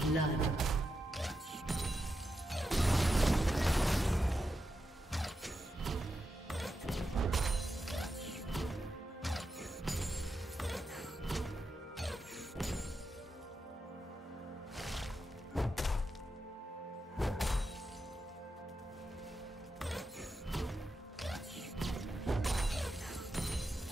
Blood.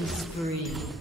Killing spree.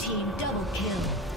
Team double kill.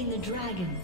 Slain the dragon.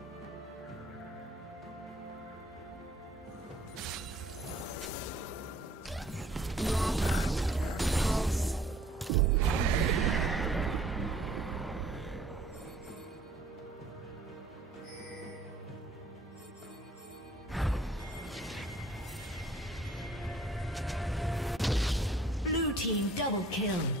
Team double kill.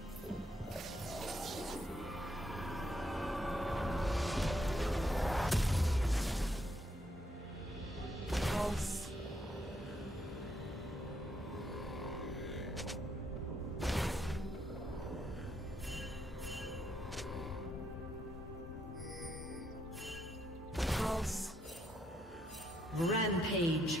Rampage.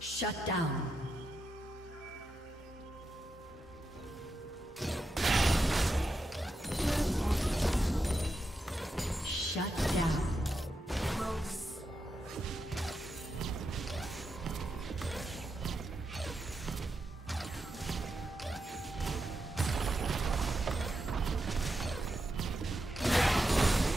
Shut down.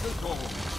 Стрелкову.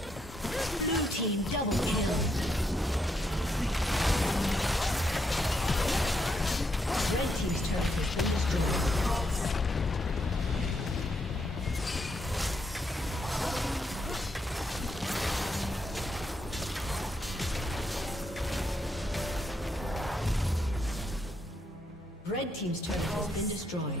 Red Team's turret has been destroyed.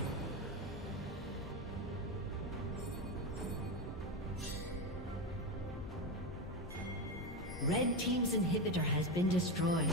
Red Team's inhibitor has been destroyed.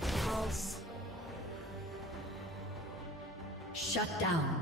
Pulse. Shut down.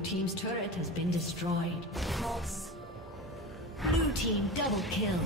Blue Team's turret has been destroyed. Pulse. Blue Team team double kill.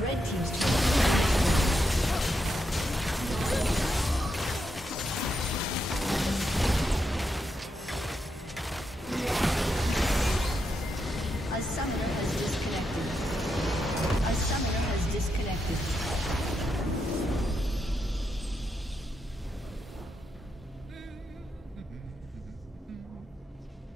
Red team's turret.